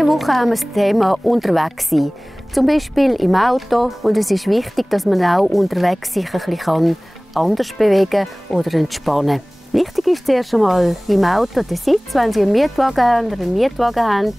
Diese Woche haben wir das Thema unterwegs sein. Zum Beispiel im Auto. Und es ist wichtig, dass man auch unterwegs sich ein bisschen anders bewegen oder entspannen kann. Wichtig ist zuerst einmal im Auto der Sitz, wenn Sie einen Mietwagen haben oder einen Mietwagen haben.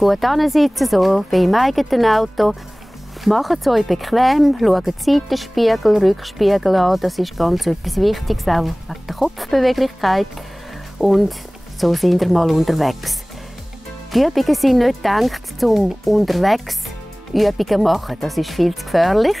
Gut sitzen, so wie im eigenen Auto. Machen es euch bequem, schaut Seitenspiegel, Rückspiegel an. Das ist ganz etwas Wichtiges, auch wegen der Kopfbeweglichkeit. Und so sind wir mal unterwegs. Die Übungen sind nicht gedacht, um unterwegs Übungen zu machen. Das ist viel zu gefährlich.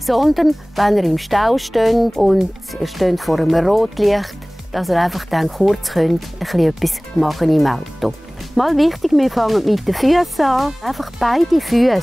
Sondern wenn ihr im Stau steht und ihr steht vor einem Rotlicht, dass ihr einfach dann kurz könnt, ein bisschen etwas machen im Auto. Mal wichtig, wir fangen mit den Füßen an. Einfach beide Füße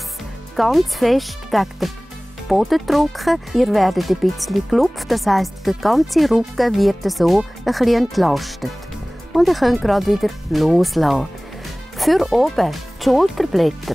ganz fest gegen den Boden drücken. Ihr werdet ein bisschen gelupft, das heißt, der ganze Rücken wird so ein bisschen entlastet. Und ihr könnt gerade wieder loslassen. Für oben die Schulterblätter,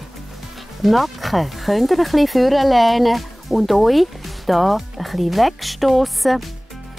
Nacken könnt ihr ein bisschen vorlehnen und euch hier ein bisschen wegstoßen,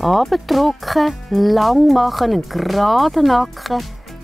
abdrücken, lang machen, einen geraden Nacken,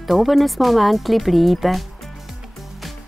hier oben ein Moment bleiben.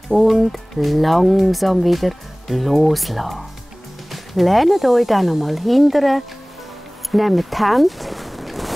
Und langsam wieder loslassen. Lehnt euch dann nochmal hinterher, nehmt die Hände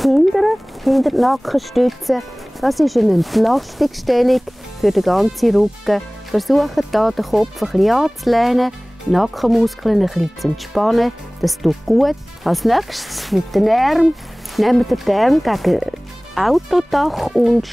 hinterher, hinter die Nackenstütze. Das ist eine Entlastungsstellung für den ganzen Rücken. Versucht hier den Kopf ein bisschen anzulehnen, die Nackenmuskeln ein bisschen zu entspannen. Das tut gut. Als nächstes mit den Armen nehmt den Arm gegen das Autodach und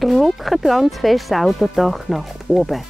drückt ganz fest das Autodach nach oben.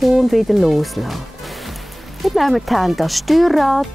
Und wieder loslassen. Wir nehmen die Hände als Steuerrad.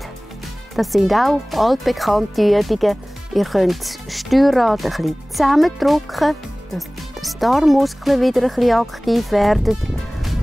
Das sind auch altbekannte Übungen. Ihr könnt das Steuerrad ein bisschen zusammendrücken dass die Darmmuskeln wieder ein bisschen aktiv werden.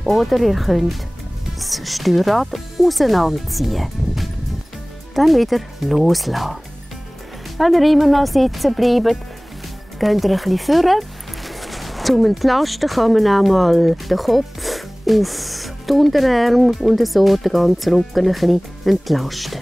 Oder ihr könnt das Steuerrad auseinanderziehen. Dann wieder loslassen. Wenn ihr immer noch sitzen bleibt, geht ihr ein bisschen führen. Zum Entlasten kann man auch mal den Kopf auf die Unterarme und so den ganzen Rücken ein bisschen entlasten.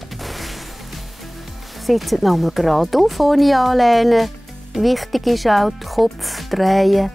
Sitzt nochmal gerade auf, ohne anlehnen. Wichtig ist auch, den Kopf drehen,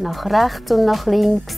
nach rechts und nach links.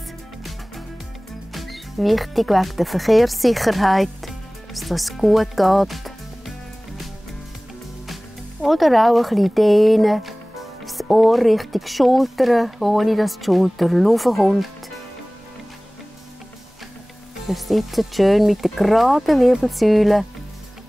Wichtig wegen der Verkehrssicherheit, dass das gut geht. Oder auch ein bisschen dehnen, das Ohr Richtung Schultern, ohne dass die Schulter raufkommt. Wir sitzen schön mit der geraden Wirbelsäule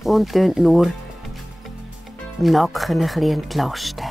und nur den Nacken ein bisschen entlasten.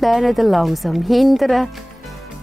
Dann lernen ihr langsam hindern.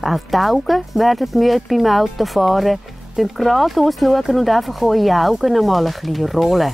Auch die Augen werden müde beim Autofahren. Dann geradeaus schauen und einfach eure Augen einmal ein bisschen rollen.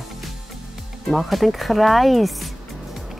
Macht einen Kreis.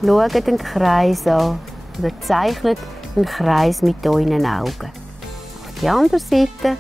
Schaut den Kreis an. Oder zeichnet einen Kreis mit euren Augen. Auf die andere Seite.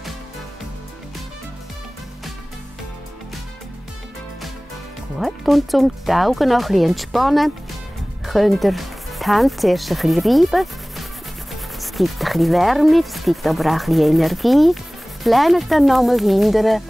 Gut, und um die Augen noch ein bisschen entspannen, könnt ihr die Hände zuerst ein bisschen reiben. Es gibt ein bisschen Wärme, es gibt aber auch ein bisschen Energie. Lehnt dann nochmal hinterher,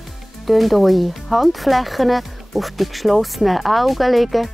legt eure Handflächen auf die geschlossenen Augen legen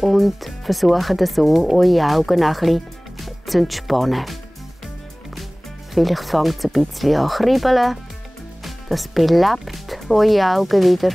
und versucht so eure Augen ein bisschen zu entspannen. Vielleicht fängt es ein bisschen an zu kribbeln. Das belebt eure Augen wieder.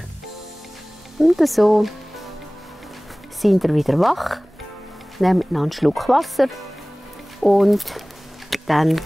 Und so sind ihr wieder wach nehmt noch einen Schluck Wasser und dann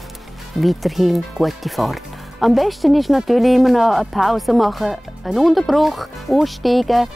weiterhin gute Fahrt. Am besten ist natürlich immer noch eine Pause machen, einen Unterbruch, aussteigen,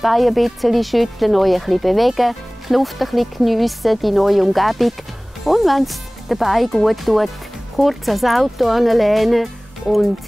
Beine ein bisschen schütteln, euch ein bisschen bewegen, die Luft ein bisschen geniessen, die neue Umgebung. Und wenn es dabei gut tut, kurz ans Auto anlehnen und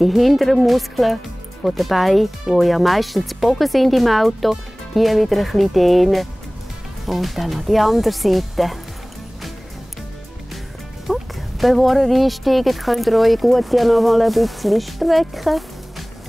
die hinteren Muskeln von den die ja meistens zu Bogen sind im Auto, die wieder ein bisschen dehnen und dann noch die andere Seite. Gut. Bevor ihr einsteigt, könnt ihr euch gut ja noch mal ein bisschen strecken.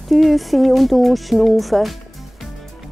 Tief ein- und ausschnaufen.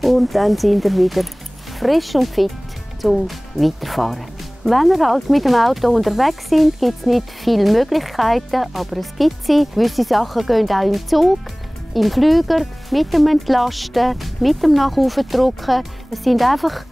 Und dann sind ihr wieder frisch und fit zum Weiterfahren. Wenn ihr halt mit dem Auto unterwegs sind, gibt es nicht viele Möglichkeiten, aber es gibt sie. Gewisse Sachen gehen auch im Zug, im Flüger, mit dem Entlasten, mit dem Nachhaufen Es sind einfach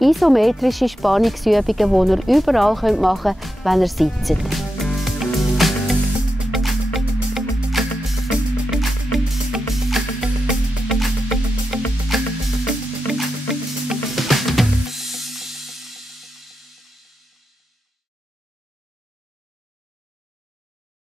isometrische Spannungsübungen, die ihr überall machen könnt, wenn ihr sitzt.